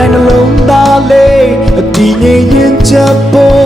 တိုင်းနှလုံးသားလေးအတည်ငြိမ်ရင်ချက်ဖို့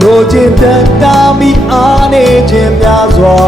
လိုချင်တန်တာမိအားနေခြင်းများစွာ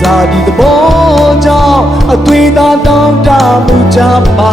ဇာတိသဘောကြောင့်အသွေးသားတောင်းတမှုကြမှာ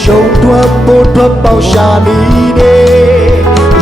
ရှုံးထွက်ဖို့ထွက်ပေါက်ရှာနေတယ်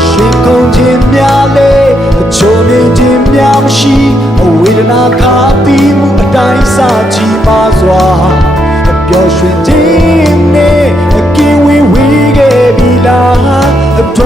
ရှင်ကုန်ခြင်းများလေအချိုးနေခြင်းများမရှိအဝေဒနာခါတီးမှုအတိုင်းစာချီပါစွာအပျော်ရွှင်ခြင်း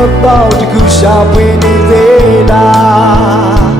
အထွက်ပေါက်တစ်ခုရှာဖွေနေသေးလား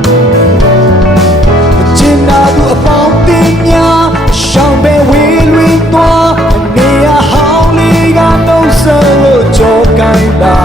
ကျင်နာသူအပေါင်းတင်များရှောင်းပဲဝေးလွင်သွားအနေရဟောင်းလေးကနှုတ်ဆက်လို့ကြောကိုင်းလာ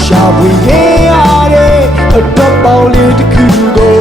ရှာဖွေရရတဲ့အတော့ပေါင်းလေးတစ်ခုကို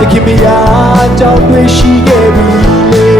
တခင်မယားကြောင့်တွေ့ရှိခဲ့ပြီလေ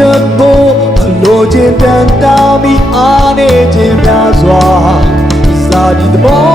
ချက်ဖို့အလိုချင်တန်တာမိအားနေခြင်းများစွာစာဒီသဘော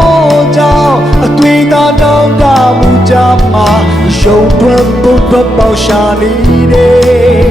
ကြောင့်အသွေးသားတောင်းတမှုကြမှာရှုံးထွက်ဖို့ထွက်ပေါက်ရှာနေတယ်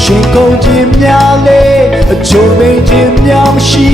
ရှင်ကုန်ခြင်းများလေအချိုးမိန်ခြင်းများမရှိ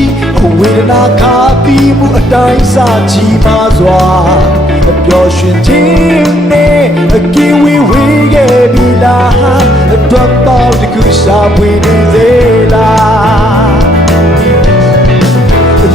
အဝေဒနာခါပြီးမှုအတိုင်းစာချီပါစွာအပျော်ရွှင်ခြင်းနဲ့အကင်းဝေးဝေး ရှာဖွေနေသေးလား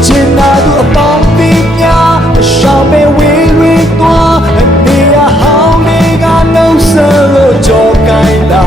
ကျင်နာသူအပေါင်းတင်များရှောင်းပဲဝေးလွင်သွားအနေရဟောင်းလေးကနှုတ်ဆက်လို့ကြောကိုင်းလာ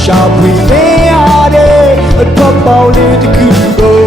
ရှာဖွေနေရတဲ့အတော့ပေါင်းလေးတစ်ခုကို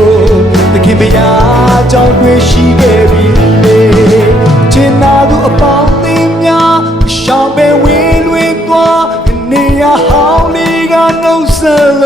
တခင်မယားကြောင့်တွေ့ရှိ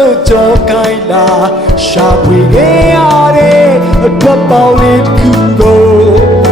က်လို့ကြောကိုင်းလာရှာဖွေခဲ့ရတဲ့အတွက်ပေါင်းလေးတစ်ခုကို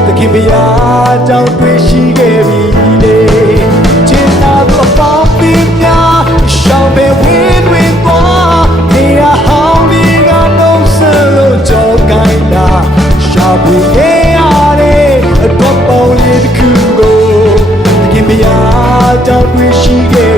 တခင်မယားကြောင့်တွေ့ရှိခဲ့ပြီလေကျင်နာသူအပေါင်းပြင်းများရှောင်းပဲဝင်းဝင်းသွားနေရဟောင်းဒီကနှုတ်ဆက်လို့ကြောကိုင်းလာရှာဖွေခဲ့ရတဲ့အတွက်ပေါင်းလေးတစ်ခုကိုတခင်မယားကြောင့်တွေ့ရှိခဲ့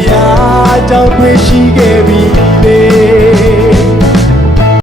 အတွက်ပေါင်းလေးတစ်ခုကိုတခင်ဗျာကြောင့်တွေ့ရှိခဲ့ပြီ